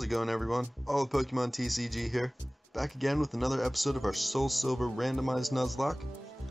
How's it going everyone? All of Pokemon TCG here. Back again with another episode of our Soul Silver Randomized Nuzlocke.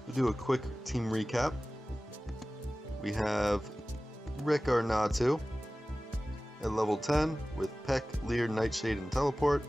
We'll do a quick team recap. We have Rick our Natu at level 10 with Peck, Leer, Nightshade, and Teleport.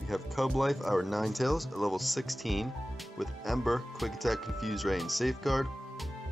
We have Cub Life, our Ninetales at level 16 with Ember, Quick Attack, Confuse Ray, and Safeguard.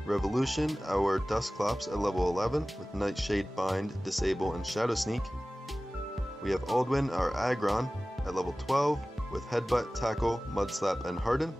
Revolution, our Dusclops at level 11 with Nightshade, Bind, Disable, and Shadow Sneak. We have Alduin, our Aggron, at level 12 with Headbutt, Tackle, Mudslap, and Harden.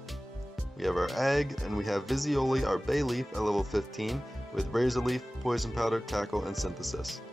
We have our Ag, and we have Visioli, our Bayleef, at level 15 with Razor Leaf, Poison Powder, Tackle, and Synthesis.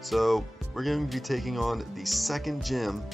So, we're going to be taking on the second gym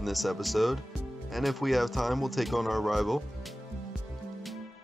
in this episode, and if we have time, we'll take on our rival.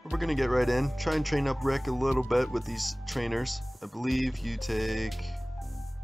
But we're going to get right in, try and train up Rick a little bit with these trainers. I believe you take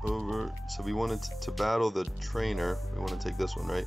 over, so we wanted to, to battle the trainer. We want to take this one, right?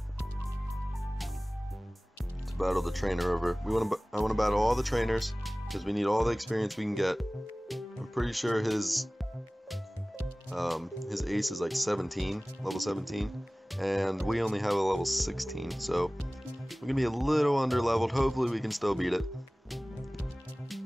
To battle the trainer over. We want to. I want to battle all the trainers because we need all the experience we can get. I'm pretty sure his um, his ace is like 17, level 17, and we only have a level 16, so we're gonna be a little under leveled. Hopefully, we can still beat it.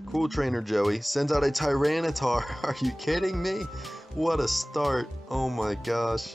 Cool trainer Joey sends out a Tyranitar. Are you kidding me? What a start. Oh my gosh.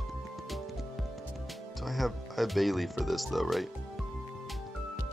Do I have I have Bailey for this though, right?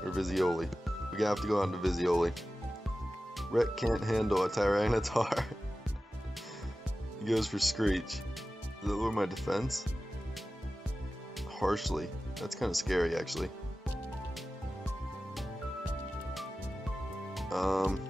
Or Visioli. We have to go on to Visioli. Rick can't handle a Tyranitar. he goes for Screech. Does that lower my defense? Harshly. That's kind of scary actually. Um,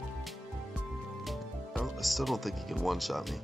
I, I still don't think he can one-shot me.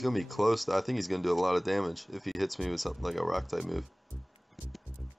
It's gonna be close. I think he's gonna do a lot of damage if he hits me with something like a rock type move.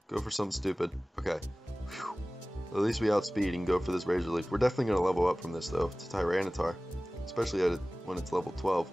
Go for something stupid. Okay. Whew. At least we outspeed and go for this Razor Leaf. We're definitely gonna level up from this though to Tyranitar, especially at it, when it's level 12.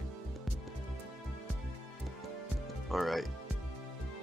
All right.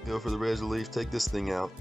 Go for the Razor Leaf. Take this thing out.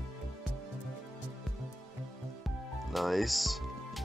Nice.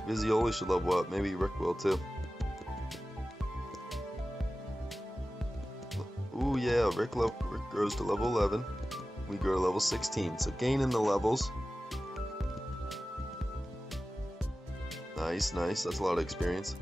Visioli should level up. Maybe Rick will too. Yeah, Rick, Rick grows to level 11. We grow to level 16. So gaining the levels. Nice, nice. That's a lot of experience.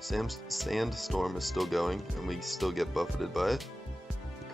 Sam Sandstorm is still going, and we still get buffeted by it.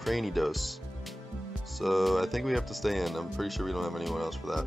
Cranidos. So I think we have to stay in. I'm pretty sure we don't have anyone else for that.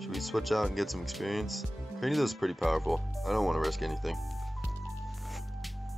Should we switch out and get some experience? Cranidos is pretty powerful. I don't want to risk anything.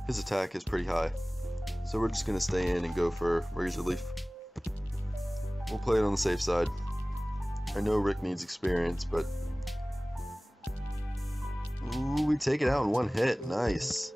His attack is pretty high. So we're just going to stay in and go for Razor Leaf. We'll play it on the safe side. I know Rick needs experience, but... Ooh, we take it out in one hit. Nice.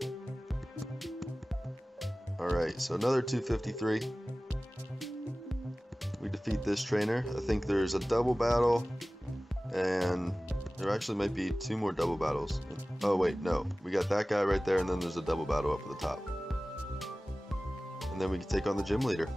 Alright, so another 253. We defeat this trainer. I think there's a double battle, and there actually might be two more double battles. Oh wait, no. We got that guy right there, and then there's a double battle up at the top and then we can take on the gym leader.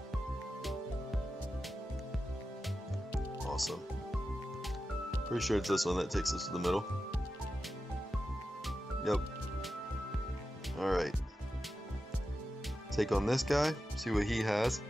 Awesome. Pretty sure it's this one that takes us to the middle. Yep. Alright. Take on this guy, see what he has.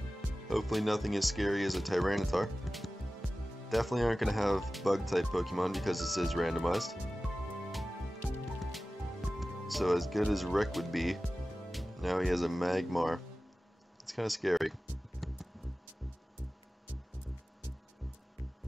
Hopefully nothing as scary as a Tyranitar. Definitely aren't going to have bug type Pokemon because this is randomized. So as good as Rick would be, now he has a Magmar. Kind of scary.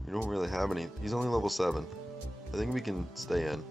We don't really have any. He's only level 7. I think we can stay in.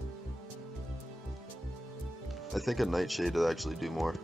I think a Nightshade would actually do more.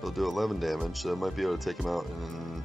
He'll do 11 damage, so I might be able to take him out in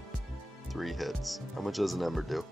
3 hits. How much does an Ember do?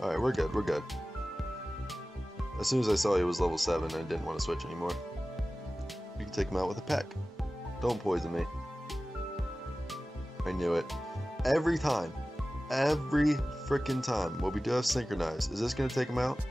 Alright, we're good, we're good. As soon as I saw he was level 7, I didn't want to switch anymore. We can take him out with a peck. Don't poison me. I knew it. Every time. Every freaking time. Well, we do have synchronized. Is this going to take him out?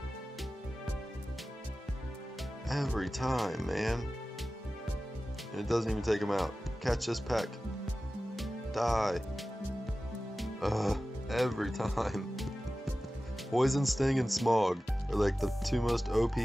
Every time, man. And it doesn't even take him out. Catch this peck. Die. Ugh. Every time. Poison, Sting, and Smog are like the two most OP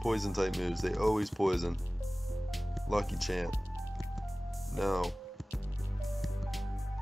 poison type moves. They always poison. Lucky Chant. No.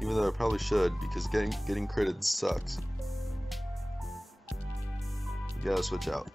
Even though I probably should, because getting getting critted sucks. You gotta switch out.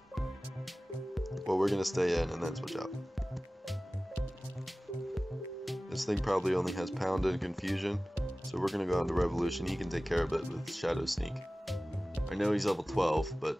Well, we're gonna stay in and then switch out. This thing probably only has Pound and Confusion, so we're gonna go on to Revolution. He can take care of it with Shadow Sneak. I know he's level 12, but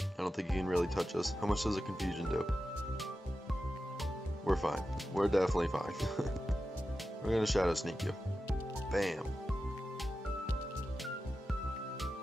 I don't think he can really touch us. How much does a Confusion do? We're fine. We're definitely fine. we're gonna Shadow Sneak you. Bam.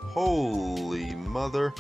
Holy mother.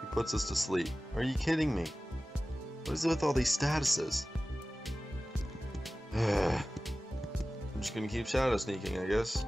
He puts us to sleep. Are you kidding me? What is it with all these statuses? I'm just gonna keep shadow sneaking, I guess.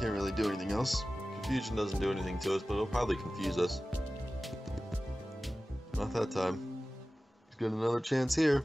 Can't really do anything else. Confusion doesn't do anything to us, but it'll probably confuse us. Not that time. Got another chance here.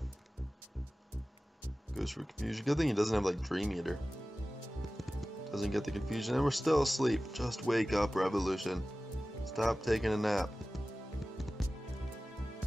Goes for confusion. Good thing he doesn't have like Dream Eater. Doesn't get the confusion, and we're still asleep. Just wake up, Revolution. Stop taking a nap.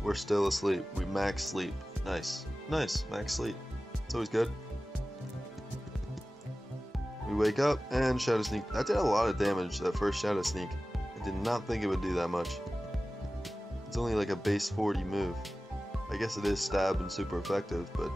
We're still asleep. We max sleep. Nice. Nice. Max sleep. It's always good. We wake up and Shadow Sneak. That did a lot of damage, that first Shadow Sneak. I did not think it would do that much. It's only like a base 40 move. I guess it is stab and super effective, but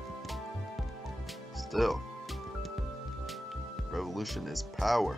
still. Revolution is power.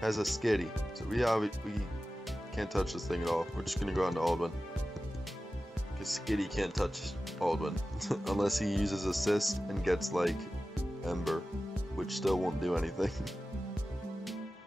Has a skitty. So we, we can't touch this thing at all. We're just gonna go on to Alduin. Because Skitty can't touch Alduin. Unless he uses assist and gets like Ember. Which still won't do anything.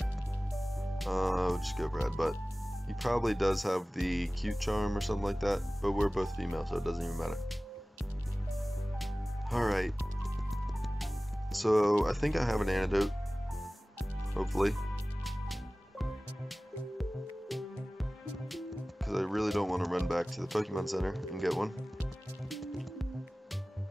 uh just go Brad, but probably does have the cute charm or something like that, but we're both female, so it doesn't even matter. Alright, so I think I have an antidote. Hopefully. Because I really don't want to run back to the Pokemon Center and get one.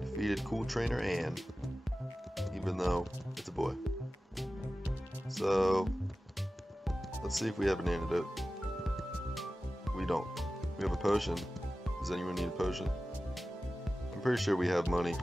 Defeated Cool Trainer Ann. Even though it's a boy. So, let's see if we have an antidote. We don't. We have a potion. Does anyone need a potion? I'm pretty sure we have money.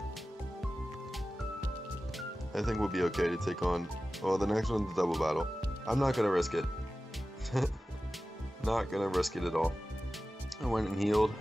I think we'll be okay to take on... Oh, the next one's the double battle. I'm not gonna risk it. not gonna risk it at all. I went and healed.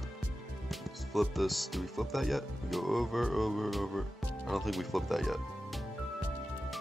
Let's flip this. Do we flip that yet? We go over, over, over. I don't think we flipped that yet.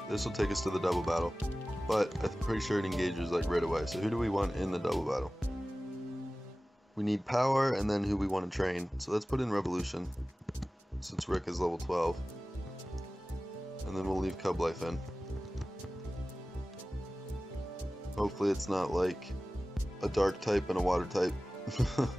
This will take us to the double battle. But I'm pretty sure it engages like right away. So who do we want in the double battle? We need power and then who we want to train. So let's put in revolution. Since Rick is level 12 and then we'll leave Cub Life in. Hopefully it's not like a dark type and a water type.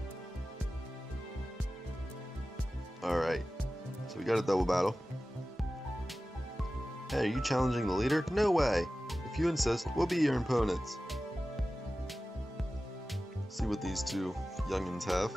Alright, so we got a double battle. Hey, are you challenging the leader? No way! If you insist, we'll be your opponents. see what these two youngins have.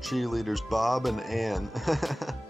Cheerleaders Bob and Ann.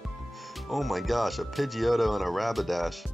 Oh my gosh, a Pidgeotto and a Rapidash.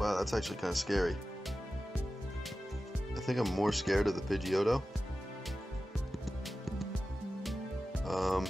Wow, that's actually kind of scary. I think I'm more scared of the Pidgeotto. Um,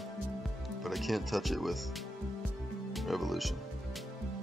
but I can't touch it with Revolution.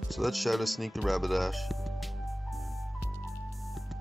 So let's Shadow Sneak the Rapidash.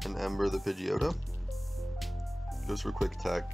And Ember the Pidgeotto. Goes for quick attack.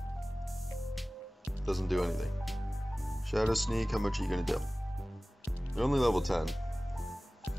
Doesn't do anything. Shadow Sneak, how much are you gonna do? You're only level 10.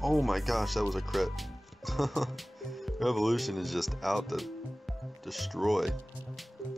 Oh my gosh, that was a crit. Revolution is just out to destroy.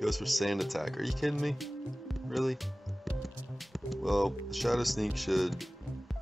Goes for sand attack. Are you kidding me? Really? Well, Shadow Sneak should...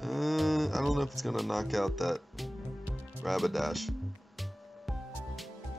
Uh, I don't know if it's going to knock out that Rapidash.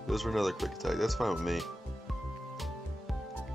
Goes for another quick attack. That's fine with me.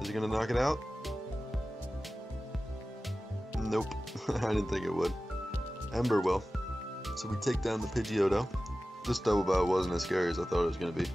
Is it going to knock it out? Nope. I didn't think it would. Ember will. So we take down the Pidgeotto. This double battle wasn't as scary as I thought it was going to be.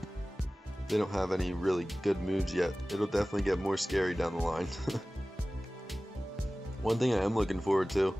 They don't have any really good moves yet. It'll definitely get more scary down the line. One thing I am looking forward to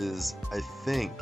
is, I think,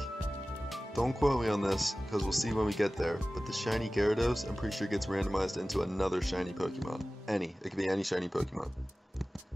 don't quote me on this because we'll see when we get there, but the shiny Gyarados, I'm pretty sure gets randomized into another shiny Pokemon. Any. It could be any shiny Pokemon.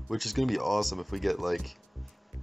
Which is going to be awesome if we get, like,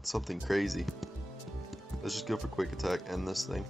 something crazy. Let's just go for quick attack, end this thing.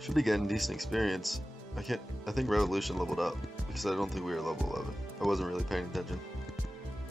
Should be getting decent experience. I can't, I think Revolution leveled up, because I don't think we were level 11. I wasn't really paying attention.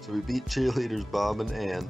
So we beat cheerleaders Bob and Ann.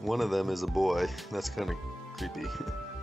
One of them is a boy. That's kind of creepy.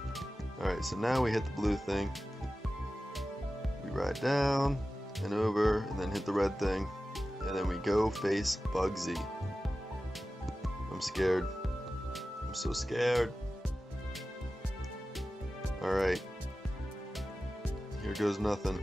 Alright, so now we hit the blue thing. We ride down and over and then hit the red thing. And then we go face Bugsy. I'm scared. I'm so scared. Alright. Here goes nothing.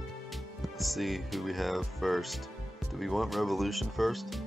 Let's see who we have first. Do we want Revolution first?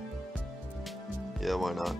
Yeah, why not?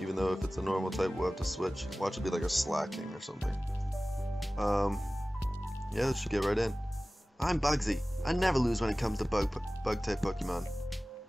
Even though if it's a normal type, we'll have to switch. Watch it be like a Slaking or something. Um, yeah, let's get right in. I'm Bugsy. I never lose when it comes to bug bug type Pokemon.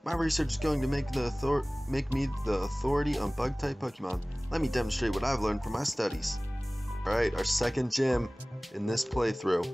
My research is going to make the author make me the authority on bug type Pokemon. Let me demonstrate what I've learned from my studies. Alright, our second gym in this playthrough.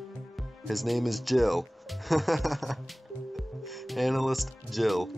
His name is Jill. Analyst Jill.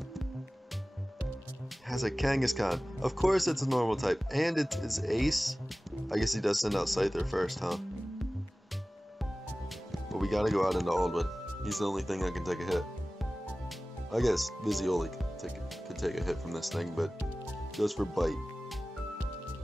Has a Kangaskhan. Of course it's a normal type. And it is Ace. I guess he does send out Scyther first, huh? But we gotta go out into Alduin. He's the only thing that can take a hit. I guess Visioli could take, could take a hit from this thing, but goes for Bite.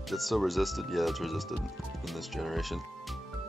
That's still resisted? Yeah, it's resisted in this generation.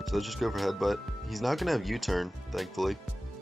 So let's just go for Headbutt. He's not going to have U-turn, thankfully.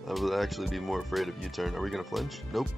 I would actually be more afraid of U-turn. Are we going to flinch? Nope.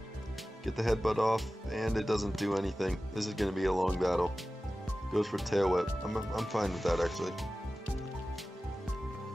Get the Headbutt off, and it doesn't do anything. This is going to be a long battle. Goes for Tail Whip. I'm, I'm fine with that, actually.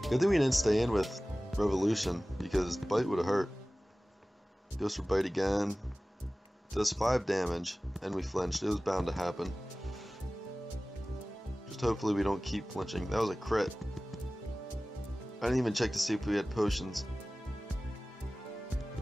Good thing we didn't stay in with Revolution, because Bite would have hurt. Goes for Bite again. Does 5 damage, and we flinched. It was bound to happen. Just hopefully we don't keep flinching. That was a crit. I didn't even check to see if we had potions.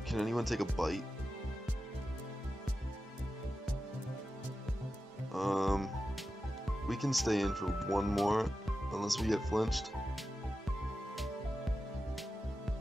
Can anyone take a bite? Um, we can stay in for one more, unless we get flinched.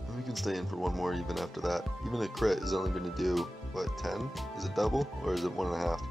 And we can stay in for one more even after that. Even a crit is only going to do, what, 10? Is it double, or is it one and a half?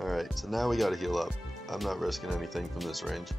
Alright, so now we gotta heal up. I'm not risking anything from this range.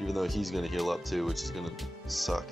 Even though he's to heal up too, which is to suck.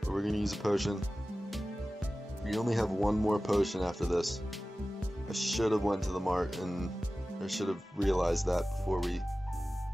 But we're to use a potion. We only have one more potion after this. I should have went to the mart and I should have realized that before we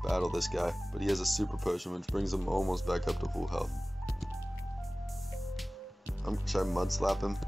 battle this guy. But he has a super potion which brings him almost back up to full health. I'm should I mud slap him?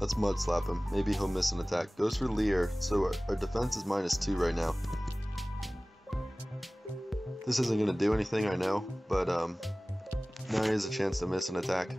Let's mud slap him. Maybe he'll miss an attack. Goes for Leer, so our, our defense is minus two right now. This isn't going to do anything, I know, but um, now he has a chance to miss an attack.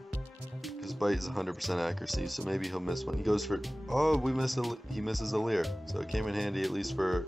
Bite is 100% accuracy, so maybe he'll miss one. He goes for... Oh, we miss a, he misses a leer, so it came in handy at least for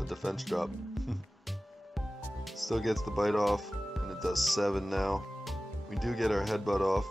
a defense drop. Still gets the bite off, and it does 7 now. We do get our headbutt off.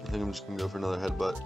I think I'm just to go for another headbutt.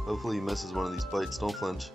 Hopefully he misses one of these bites. Don't flinch.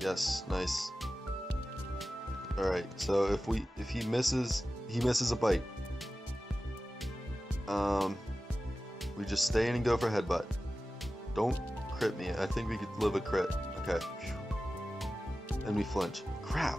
Yes, nice. Alright, so if we if he misses he misses a bite. Um we just stay in and go for headbutt. Don't crit me. I think we could live a crit. Okay. And we flinch. Crap.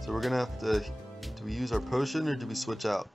So we're gonna have to do we use our potion or do we switch out?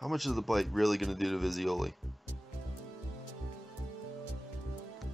How much is the bite really gonna do to Visioli?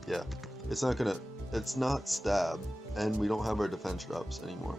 Yeah. It's not gonna it's not stab and we don't have our defense drops anymore.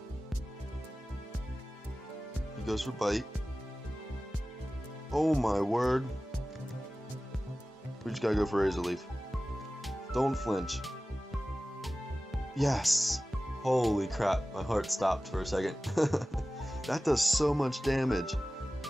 He goes for bite. Oh my word. We just gotta go for Razor Leaf. Don't flinch. Yes! Holy crap, my heart stopped for a second. that does so much damage.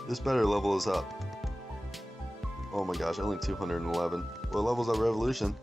This better level us up. Oh my gosh, only 211. What level's up Revolution?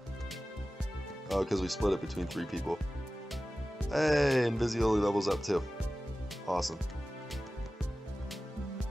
Uh, oh, because we split it between three people. Hey, and levels up too. Awesome.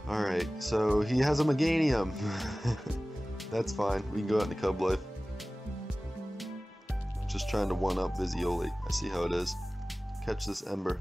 Alright, so he has a Meganium. That's fine. We can go out into Cub Life. Just trying to one-up Visioli. I see how it is. Catch this Ember.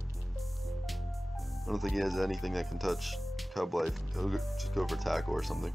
I don't think he has anything that can touch Cub Life. He'll just go for tackle or something.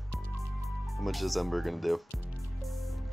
How much is Ember gonna do?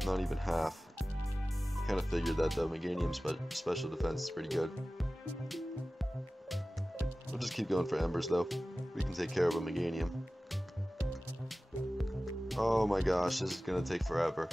Not even half. Kind of figured that though. Meganium's spe special defense is pretty good. We'll just keep going for Embers though. We can take care of a Meganium. Oh my gosh, this is gonna take forever.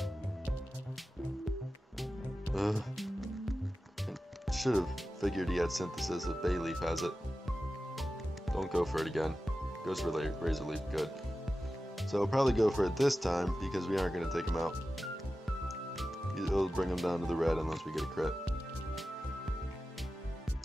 Should have figured he had synthesis if Bayleef has it. Don't go for it again. Goes for Razor Leaf, good. So I'll probably go for it this time because we aren't to take him out. It'll bring him down to the red unless we get a crit.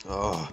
Oh.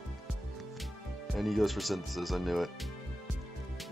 And he goes for synthesis, I knew it.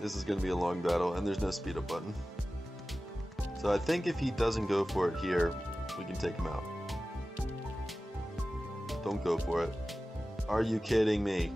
This is going to be a long battle and there's no speed up button. So I think if he doesn't go for it here, we can take him out. Don't go for it. Are you kidding me?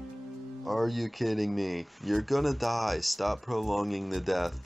Are you kidding me? You're gonna die. Stop prolonging the death.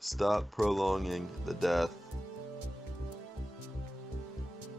Stop prolonging the death.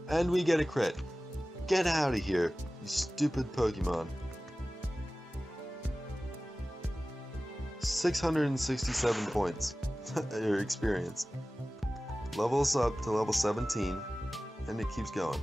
And we get a crit. Get out of here, you stupid Pokemon. 667 points. Your experience. Levels up to level 17, and it keeps going.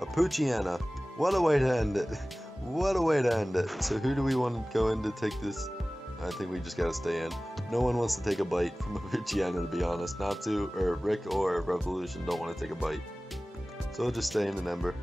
A Poochyena. What a way to end it. What a way to end it. So who do we want to go in to take this? I think we just gotta stay in. No one wants to take a bite from a Poochyena, to be honest. Not to, or Rick or Revolution don't want to take a bite. So we'll just stay in the number.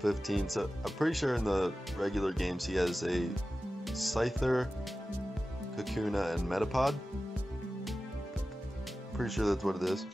15. So I'm pretty sure in the regular games he has a Scyther, Kakuna, and Metapod. Pretty sure that's what it is.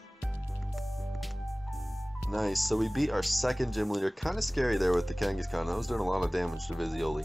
Nice, so we beat our second gym leader. Kind of scary there with the Kangaskhan. That was doing a lot of damage to Visioli.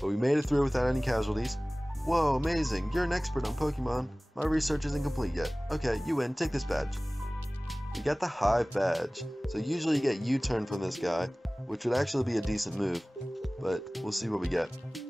But we made it through without any casualties. Whoa, amazing. You're an expert on Pokemon. My research isn't complete yet. Okay, you win. Take this badge. We got the Hive badge. So usually you get U-turn from this guy, which would actually be a decent move. But we'll see what we get.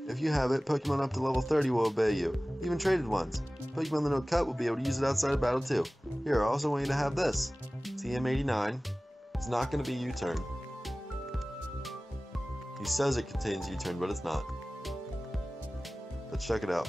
If you have it, Pokemon up to level 30 will obey you. Even traded ones. Pokemon that know cut will be able to use it outside of battle too. Here, I also want you to have this. TM89. It's not going to be U-turn. He says it contains U-turn, but it's not. Let's check it out.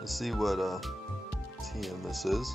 Let's see what uh, TM this is.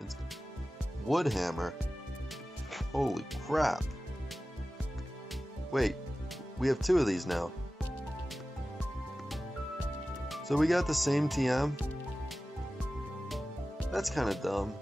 It's Woodhammer. Holy crap. Wait, we have two of these now. So we got the same TM, that's kind of dumb.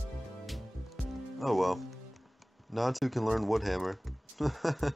Oh well. Natu can learn Woodhammer.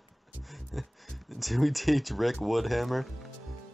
Do we teach Rick Woodhammer?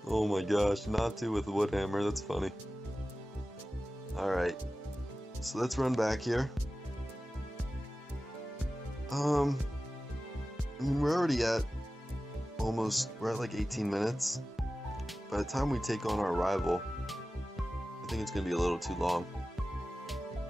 Oh my gosh, Natu with Woodhammer, that's funny. Alright. So let's run back here. Um, I mean, we're already at almost, we're at like 18 minutes. By the time we take on our rival, I think it's going to be a little too long.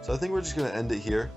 So I think we're just going to end it here.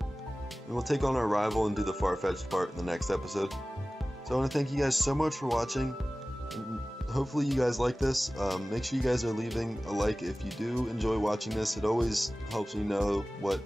And we'll take on our rival and do the Farfetch'd part in the next episode. So I want to thank you guys so much for watching. Hopefully you guys like this. Um, make sure you guys are leaving a like if you do enjoy watching this. It always helps me know what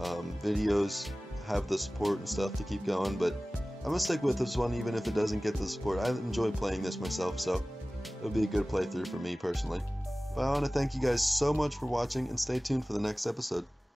um, videos have the support and stuff to keep going. But I'm to stick with this one even if it doesn't get the support. I enjoy playing this myself, so it'll be a good playthrough for me personally. But I want to thank you guys so much for watching and stay tuned for the next episode.